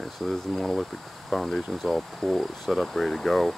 Okay, so there's the monolithic foundations all pulled, set up, ready to go.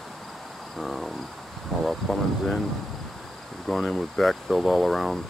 Um, all our plumbing's in. We've gone in with backfilled all around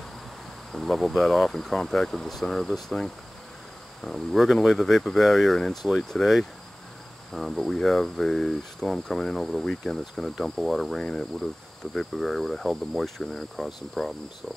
and leveled that off and compacted the center of this thing. Uh, we were going to lay the vapor barrier and insulate today, uh, but we have a storm coming in over the weekend that's going to dump a lot of rain. It would have the vapor barrier would have held the moisture in there and caused some problems. So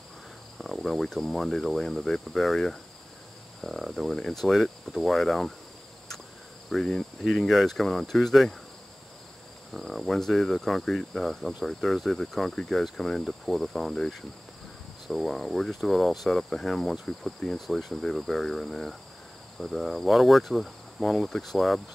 uh, we're going to wait till Monday to lay in the vapor barrier. Uh, then we're going to insulate it, put the wire down. Radiant heating guys coming on Tuesday. Uh, Wednesday the concrete, uh, I'm sorry, Thursday the concrete guys coming in to pour the foundation. So uh, we're just about all set up for him once we put the insulation vapor barrier in there. But uh, a lot of work to the monolithic slabs.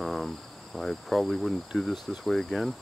Um, I probably wouldn't do this this way again.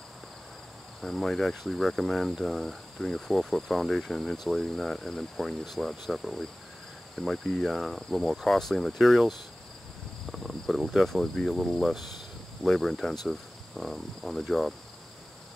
I might actually recommend uh, doing a four foot foundation and insulating that and then pouring your slab separately. It might be uh, a little more costly in materials, but it'll definitely be a little less labor intensive um, on the job.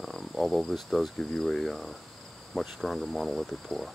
Um, although this does give you a uh, much stronger monolithic pour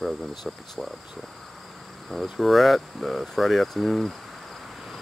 rather than a separate slab. So uh, that's where we're at. Uh, Friday afternoon,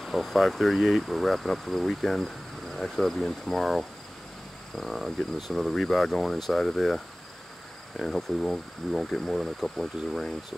about 5:38. We're wrapping up for the weekend. Uh, actually, I'll be in tomorrow, uh, getting this another rebar going inside of there, and hopefully we won't we won't get more than a couple inches of rain. So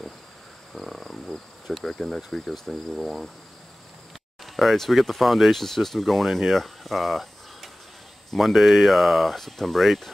um, we'll check back in next week as things move along. All right, so we get the foundation system going in here. Uh, Monday, uh, September 8th.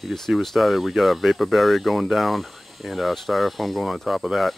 You can see we started, we got a vapor barrier going down and a styrofoam going on top of that.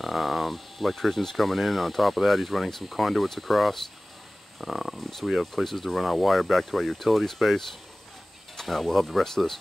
Um, electrician's coming in on top of that. He's running some conduits across. Um, so we have places to run our wire back to our utility space. Uh, we'll have the rest of this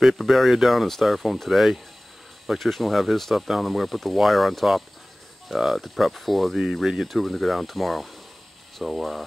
vapor barrier down and styrofoam today. Electrician will have his stuff down and we're going to put the wire on top uh, to prep for the radiant tubing to go down tomorrow. So uh,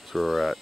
that's where we're at.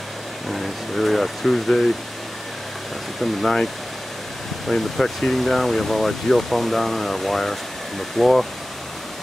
Alright, so here we are Tuesday, uh, September 9th. Laying the PEX heating down. We have all our geofoam down and our wire on the floor.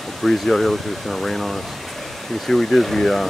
It's breezy out here, looks like it's going to rain on us. You can see what we did is we, uh,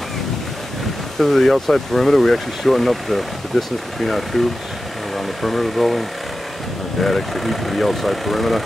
because of the outside perimeter, we actually shortened up the, the distance between our tubes around the perimeter of the building. To add extra heat to the outside perimeter.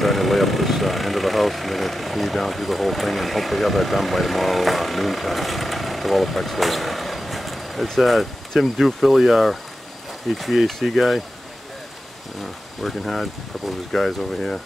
Uh, starting to lay up this uh, end of the house and then we'll continue down through the whole thing and hopefully have that done by tomorrow uh, noontime. Have all the there. It's uh, Tim Dufilly, our HVAC guy, uh, working hard. A couple of his guys over here.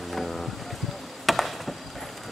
And, uh,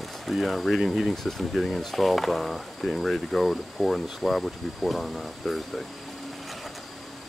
that's the uh, radiant heating system getting installed, uh, getting ready to go to pour in the slab, which will be poured on uh, Thursday.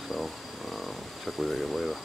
So, uh, check with you later.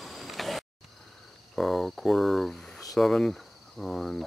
About quarter of seven on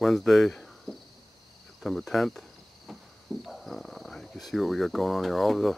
Wednesday, September 10th. Uh, you can see what we got going on here. All the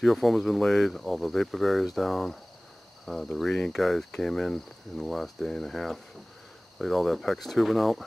geofoam has been laid, all the vapor barriers down. Uh, the radiant guys came in in the last day and a half, laid all that PEX tubing out.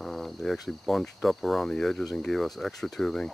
Uh, they actually bunched up around the edges and gave us extra tubing.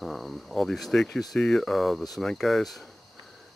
Um, all these stakes you see, uh, the cement guys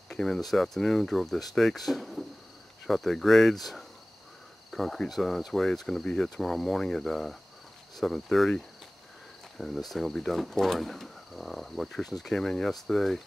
came in this afternoon, drove their stakes, shot their grades. Concrete's on its way. It's going to be here tomorrow morning at 7.30 uh, and this thing will be done pouring. Uh, electricians came in yesterday,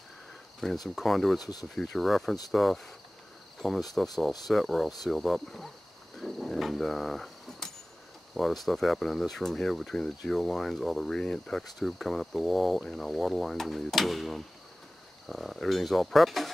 ran some conduits for some future reference stuff. Plumbing stuff's all set, we're all sealed up. And uh, a lot of stuff happened in this room here between the geo lines, all the radiant PEX tube coming up the wall, and our water lines in the utility room. Uh, everything's all prepped,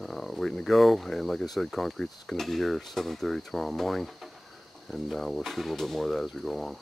uh, waiting to go, and like I said, concrete's going to be here 7.30 tomorrow morning, and uh, we'll shoot a little bit more of that as we go along.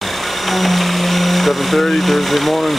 7.30 Thursday morning,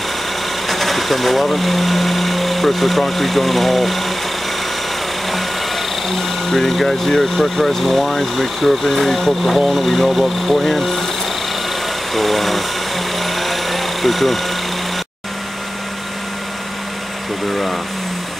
December 11th. First of the concrete going in the hole. Reading guys here, pressurizing the lines, make sure if anything pokes a hole in it we know about beforehand. So, uh, stay tuned. So they're, uh,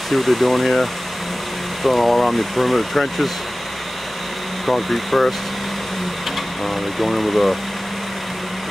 see what they're doing here. Filling all around the perimeter trenches. Concrete first. Uh, they're going in with a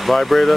vibrator.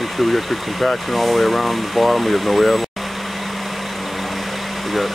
Make sure we got good compaction all the way around the bottom. We have no air. we got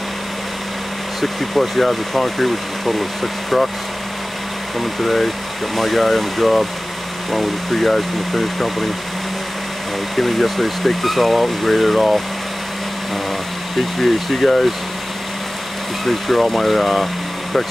60 plus yards of concrete, which is a total of six trucks coming today. Got my guy on the job, along with the three guys from the finish company. Uh, we came in yesterday, staked this all out and graded it all. Uh, HVAC guys, just make sure all my uh,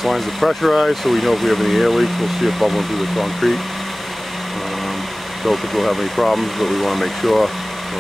lines are pressurized so we know if we have any air leaks. We'll see it bubbling through the concrete. Um, Don't think we'll have any problems, but we want to make sure. So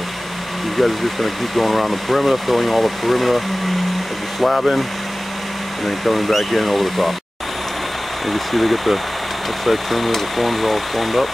these guys are just going to keep going around the perimeter, filling all the perimeter of the slab in, and then coming back in over the top. You can see they get the outside perimeter, the forms all formed up.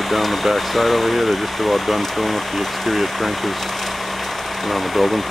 They're down the back side over here. They're just about done filling up the exterior trenches around the building.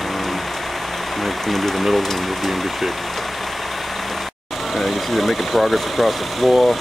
Um, next thing to do the middles and we'll be in good shape. Uh, you can see they're making progress across the floor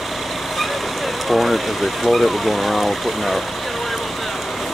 pouring it as they float it. We're going around, we're putting our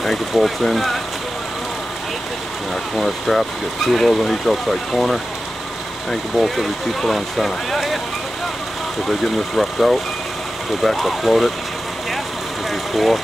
anchor bolts in. And our corner straps, we got two of those on each outside corner. Anchor bolts that we keep on center. So they're getting this roughed out. Go back to float it. This is four.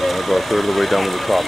And about a third of the way down to the top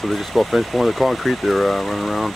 So they just about finished pouring the concrete. They're uh, running around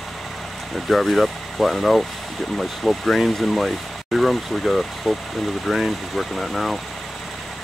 and darby it up, flatten it out getting my slope drains in my room, so we got a slope into the drain. He's working that now.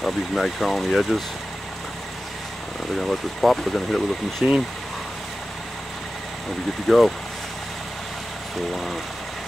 I'll be mag troweling the edges. Uh, they're gonna let this pop. They're gonna hit it with a machine. I'll be good to go. So uh,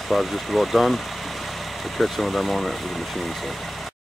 spot's just about done. We'll catch some of them on that with the machine. So.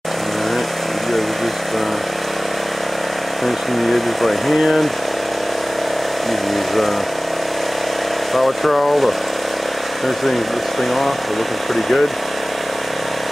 Alright, you guys are just uh, finishing the edges by hand. These uh, power trowel to finishing this thing off. We're looking pretty good.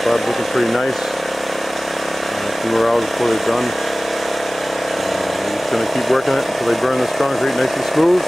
Slab's looking pretty nice. Uh, a few more hours before they're done. Uh, just going to keep working it until they burn this concrete nice and smooth.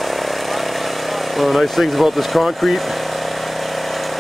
One of the nice things about this concrete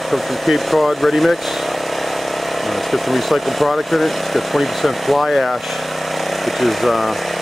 comes from Cape Cod Ready Mix. Uh, it's got some recycled product in it. It's got 20% fly ash, which is uh,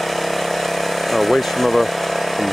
uh, waste from other from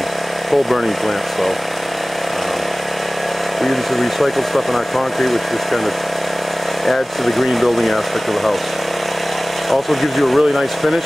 coal burning plants. So we use some recycled stuff in our concrete, which just kind of adds to the green building aspect of the house. Also gives you a really nice finish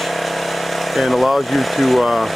and allows you to uh,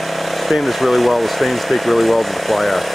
stain this really well. The stains take really well to the fly ash.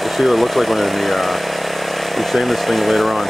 We'll see what it looks like when the, uh, we stain this thing later on.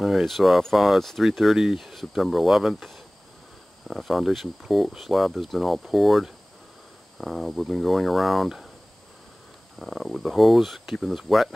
Alright, so uh, found it's 3.30 September 11th. Uh, foundation slab has been all poured. Uh, we've been going around uh, with the hose, keeping this wet.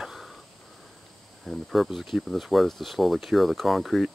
And the purpose of keeping this wet is to slowly cure of the concrete.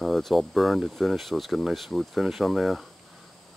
It's all burned and finished, so it's got a nice smooth finish on there.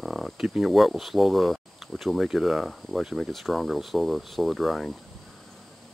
Uh, keeping it wet will slow the, which will make it, uh, will actually make it stronger. It'll slow the, slow the drying,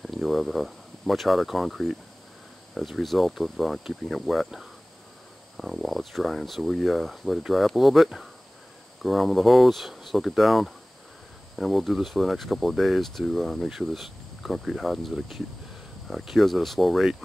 and you'll have a much harder concrete as a result of uh, keeping it wet uh, while it's drying. So we uh, let it dry up a little bit, go around with the hose, soak it down, and we'll do this for the next couple of days to uh, make sure this concrete hardens at a uh, cures at a slow rate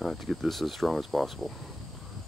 uh, to get this as strong as possible.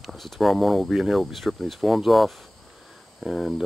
Uh, so tomorrow morning we'll be in here, we'll be stripping these forms off and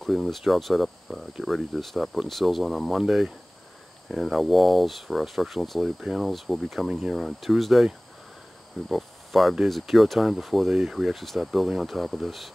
cleaning this job site up, get ready to start putting sills on on Monday and our walls for our structural insulated panels will be coming here on Tuesday. We have about five days of cure time before they we actually start building on top of this.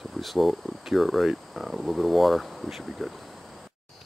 So if we slow cure it right, a little bit of water, we should be good.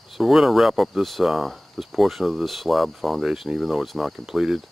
So we're going to wrap up this uh, this portion of this slab foundation even though it's not completed.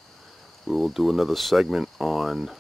We will do another segment on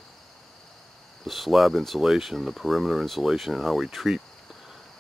the slab insulation, the perimeter insulation and how we treat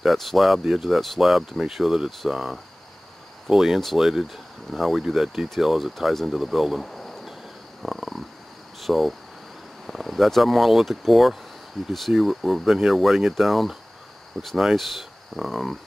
that slab, the edge of that slab to make sure that it's uh, fully insulated and how we do that detail as it ties into the building. Um, so uh, that's our monolithic pour. You can see we've been here wetting it down. Looks nice. Um,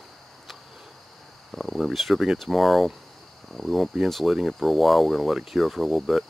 uh, we're going to be stripping it tomorrow. Uh, we won't be insulating it for a while. We're going to let it cure for a little bit.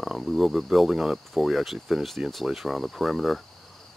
Um, we will be building on it before we actually finish the insulation around the perimeter.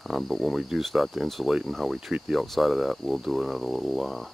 Um, but when we do start to insulate and how we treat the outside of that, we'll do another little uh,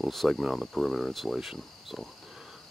little segment on the perimeter insulation. So,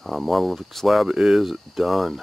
uh, monolithic slab is done.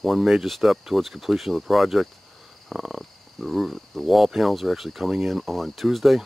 One major step towards completion of the project. Uh, the, roof, the wall panels are actually coming in on Tuesday.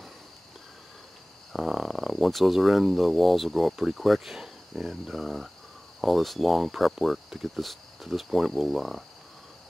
Uh, once those are in, the walls will go up pretty quick, and uh, all this long prep work to get this to this point will uh,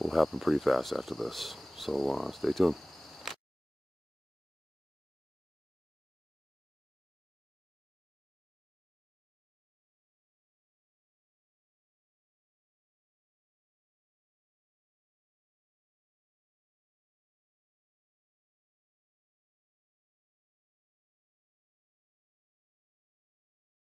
will happen pretty fast after this. So uh, stay tuned.